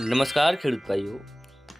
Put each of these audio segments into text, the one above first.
નમસ્કાર ખેડૂત ભાઈઓ.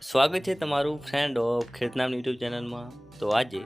સ્વાગત છે તમારું ફ્રેન્ડ ઓફ ખેતનામ યુટ્યુબ ચેનલમાં. તો આજે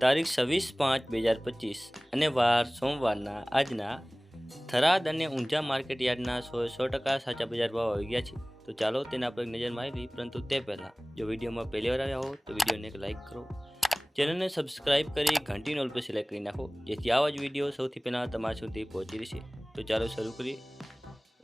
તારીખ છવ્વીસ પાંચ બે હજાર પચીસ અને વાર સોમવારના આજના થરાદ અને ઊંઝા માર્કેટ યાર્ડના સો સો ટકા સાચા બજાર ભાવ આવી ગયા છે. તો ચાલો તેના પર એક નજર મારી પરંતુ તે પહેલાં, જો વિડીયોમાં પહેલી વાર આવ્યા હો, તો વિડીયોને એક લાઇક કરો. ચેનલને સબસ્ક્રાઇબ કરી, ઘંટી નોલ પર સિલેક્ટ કરી નાખો, જેથી આવા જ વીડિયો સૌથી પહેલાં તમારા સુધી પહોંચી રહેશે. તો ચાલો શરૂ કરીએ.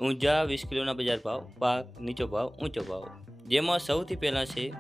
ઊંઝા વીસ કિલોના બજાર ભાવ, પાક, નીચો ભાવ, ઊંચો ભાવ. જેમાં સૌથી પહેલાં છે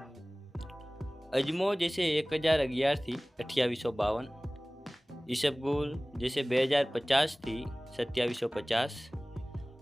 અજમો, જે છે એક હજાર અગિયારથી અઠ્યાવીસો બાવન. ઈસબગુલ જે છે બે હજાર પચાસથી સત્યાવીસો પચાસ.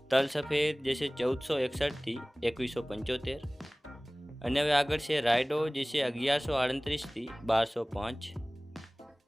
તલ સફેદ, જે છે ચૌદસો એકસઠથી એકવીસો પંચોતેર. અને હવે આગળ છે રાયડો, જે છે અગિયારસો આડત્રીસથી બારસો પાંચ.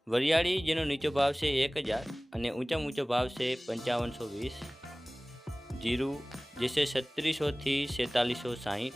વરિયાળી, જેનો નીચો ભાવ છે એક હજાર અને ઊંચામાં ઊંચો ભાવ છે પંચાવનસો વીસ. જીરું, જે છે છત્રીસોથી સેતાલીસો સાહીઠ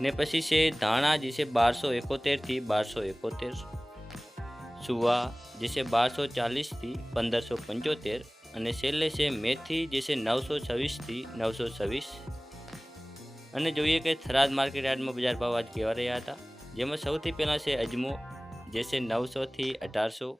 ને પછી છે ધાણા, જે છે બારસો એકોતેરથી બારસો એકોતેર. સુવા, જે છે બારસો ચાલીસથી પંદરસો પંચોતેર. અને છેલ્લે છે મેથી, જે છે નવસો છવ્વીસથી નવસો છવ્વીસ. અને જોઈએ કે થરાદ માર્કેટ યાર્ડમાં બજાર ભાવ આજ કેવા રહ્યા હતા? જેમાં સૌથી પહેલાં છે અજમો, જે છે નવસોથી અઢારસો.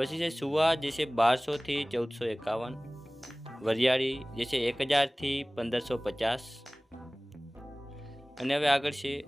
પછી છે સુવા, જે છે બારસોથી ચૌદસો એકાવન. વરિયાળી, જે છે એક હજારથી પંદરસો પચાસ. અને હવે આગળ છે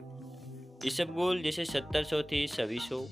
ઈસબગુલ જે છે સત્તરસોથી છવ્વીસો.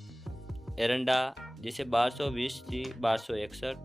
એરંડા, જે છે બારસો વીસથી બારસો એકસઠ.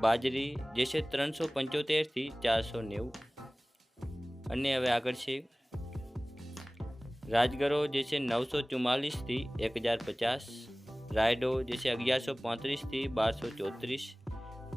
બાજરી, જે છે ત્રણસો પંચોતેરથી ચારસો નેવું. અને હવે આગળ છે રાજગરો, જે છે નવસો ચુમ્માલીસથી એક હજાર પચાસ. રાયડો જે છે અગિયારસો પાંત્રીસથી બારસો ચોત્રીસ.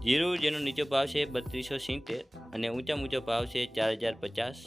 જીરું જેનો નીચો ભાવ છે બત્રીસો સિત્તેર અને ઊંચા ઊંચો ભાવ છે ચાર હજાર પચાસ.